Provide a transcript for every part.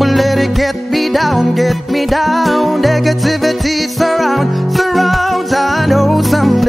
trouble, let it get me down, get me down. Negativity surround, surrounds. I know someday.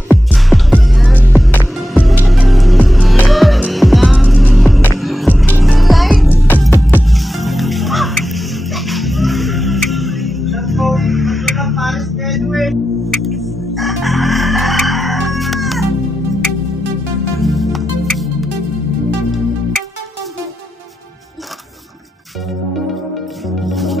你说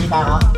你犯了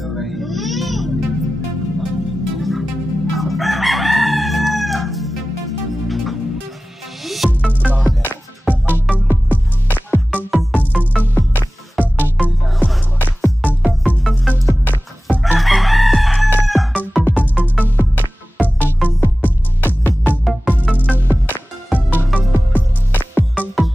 Lorraine.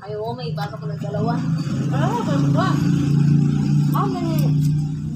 Ay, oo, may baka ko ng dalawa. Ah, ganun ba? Ah, may...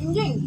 Jinjing.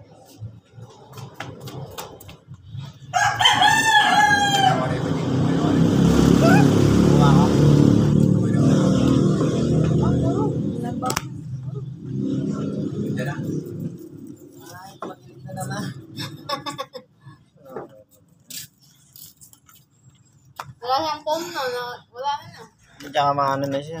Nakamaano na siya.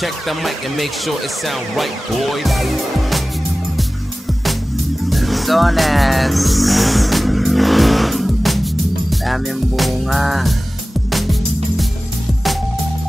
Check the mic and make sure it sound right, boys. Sones. Daming bunga.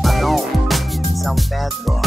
Ano? San Pedro.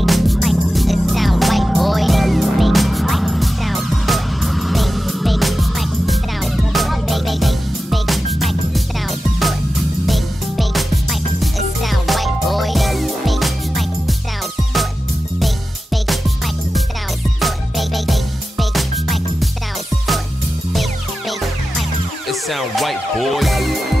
Right, boy.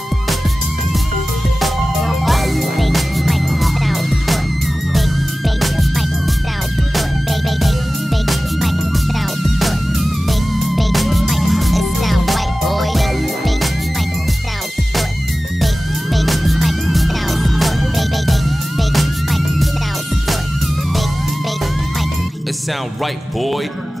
Sound right, boy. Ang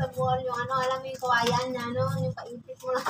sabon, yung ano, alam mo yung kawayan ano, yung mo lang.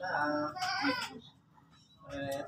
Ah. Eh?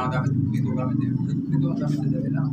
නාදාහත් මේ දොඩා මෙතේ මේ දොඩා මෙතේ දෙවිලා